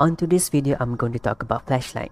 On to this video, I'm going to talk about flashlight.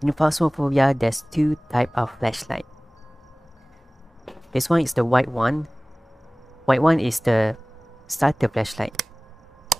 In Phasmophobia, there's two type of flashlight. This one is the white one. White one is the starter flashlight.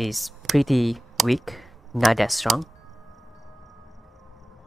It's pretty weak, not that strong.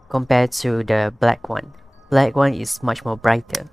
Compared to the black one. Black one is much more brighter.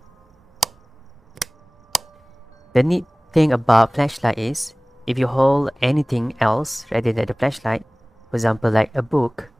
The neat thing about flashlight is, if you hold anything else rather than the flashlight, for example like a book,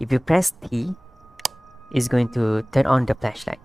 if you press T, it's going to turn on the flashlight.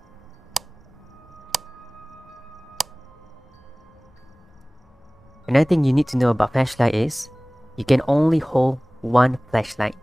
Another thing you need to know about flashlight is, you can only hold one flashlight.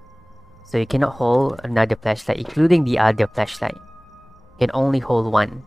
So you cannot hold another flashlight, including the other flashlight. You can only hold one.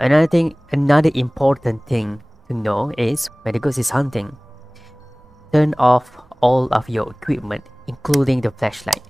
Another thing, another important thing to know is when the ghost is hunting, turn off all of your equipment, including the flashlight.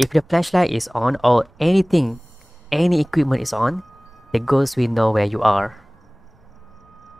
If the flashlight is on or anything, any equipment is on, the ghost will know where you are.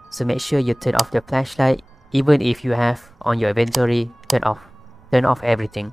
So make sure you turn off the flashlight even if you have on your inventory, turn off, turn off everything.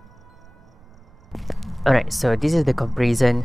Alright, so this is the comparison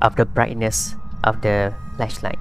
of the brightness of the flashlight.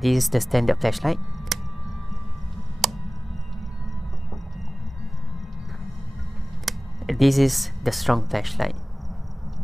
This is the standard flashlight. This is the strong flashlight.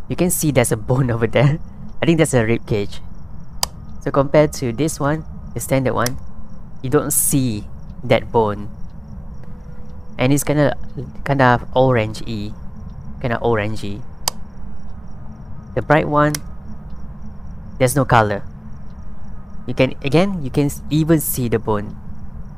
You can see there's a bone over there. I think that's a rib cage. So compared to this one, the standard one, you don't see that bone. And it's kinda kinda orangey. Kinda orangey. The bright one, there's no color. You can again you can even see the bone.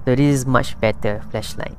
So this is much better flashlight.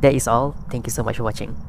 That is all. Thank you so much for watching.